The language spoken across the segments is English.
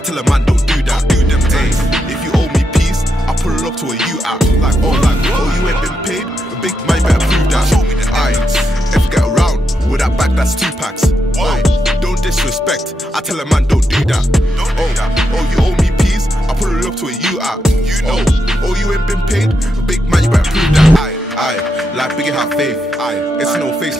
tell a man don't do that. Do them things. If you owe me peace, I pull it up to a U app. Like oh, like oh, you ain't been paid. A big man better prove that. Show me the eyes. If you get around with that bag, that's two packs. Oh, don't disrespect. I tell a man don't do that. Don't do oh, that. Oh, you owe me peace. I pull it up to a U app. You oh, know. Oh, you ain't been paid. A big man, you better prove that. Aye, aye. Like biggie have faith. Aye, it's no face,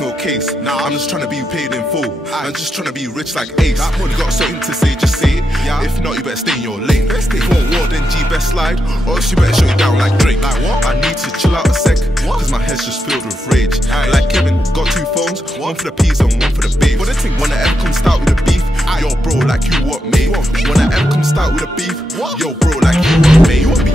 no case. Nah, I'm just trying to be paid in full. I'm just trying to be rich like Ace. You got something to say, just say it. Yeah. If not, you better stay in your lane. Best stay. For war, then G best slide. Or else you better shut it down like Drake. Like what? I need to chill out a sec. Cause my head's just filled with rage. Like Kevin, got two phones. One for the peas and one for the babes. What the thing? When I ever come start with a beef, yo bro, like you what me? When I ever come start with a beef, yo bro, like you what me?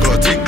Got a thing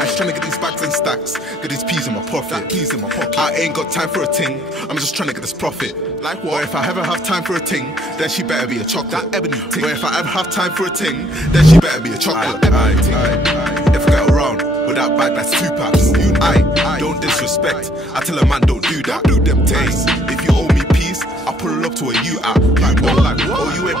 I ain't tryna get these bags in stacks. Get these peas in my pocket. Peas in my pocket. I ain't got time for a ting. I'm just tryna get this profit. Like what? Or if I ever have time for a ting, then she better be a chocolate. That ebony ting. Or if I ever have time for a ting, then she better be a chocolate. Aye, aye, aye. If I get around with that bag, that's two packs. You aye, don't disrespect. I tell a man don't do that. Do them things. If you owe me peace, I pull up to a U app. Like what? Like what? Oh, you ain't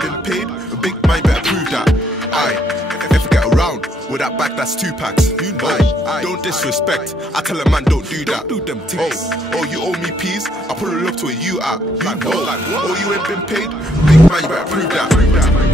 been paid. Aye, if I get around with that bag, that's two packs. You know, aye, don't disrespect. I tell a man don't do that. Do them oh, things. Oh, oh, you owe me peace. I put pull up to a U app. You know, like? Oh, you ain't been paid. Big man, you better prove that.